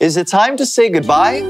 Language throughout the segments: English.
Is it time to say goodbye?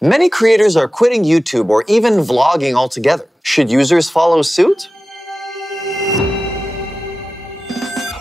Many creators are quitting YouTube or even vlogging altogether. Should users follow suit?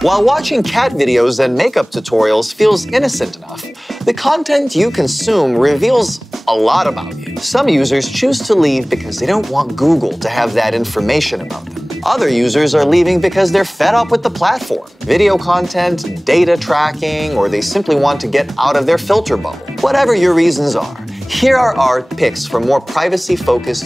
While watching cat videos and makeup tutorials feels innocent enough, the content you consume reveals a lot about you. Some users choose to leave because they don't want Google to have that information about them. Other users are leaving because they're fed up with the platform, video content, data tracking, or they simply want to get out of their filter bubble. Whatever your reasons are, here are our picks for more privacy focused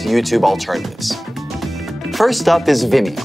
YouTube alternatives. First up is Vimeo.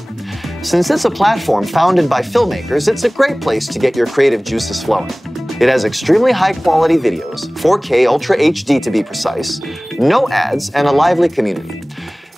Since it's a platform founded by filmmakers, it's a great place to get your creative juices flowing. It has extremely high quality videos, 4K Ultra HD to be precise, no ads, and a lively community.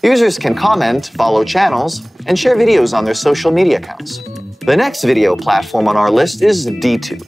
Users can comment, follow channels, and share videos on their social media accounts. The next video platform on our list is DTube.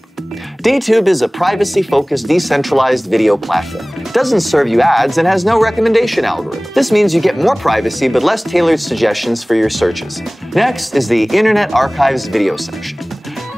DTube is a privacy focused decentralized video platform. It doesn't serve you ads and has no recommendation algorithm. This means you get more privacy but less tailored suggestions for your searches. Next is the Internet Archive's video section.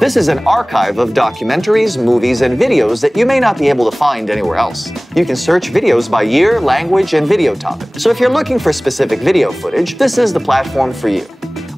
This is an archive of documentaries, movies, and videos that you may not be able to find anywhere else. You can search videos by year, language, and video topic. So if you're looking for specific video footage, this is the platform for you.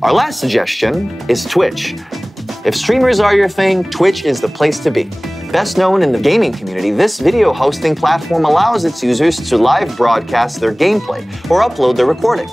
Our last suggestion is Twitch. If streamers are your thing, Twitch is the place to be. Best known in the gaming community, this video hosting platform allows its users to live broadcast their gameplay or upload their recording.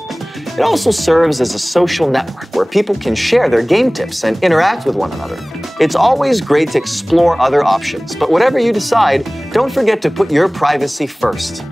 It also serves as a social network where people can share their game tips and interact with one another. It's always great to explore other options, but whatever you decide, don't forget to put your privacy first.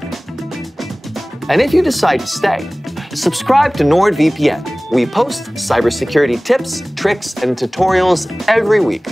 And if you decide to stay, subscribe to NordVPN. We post cybersecurity tips, tricks, and tutorials every week.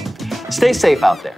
Stay safe out there.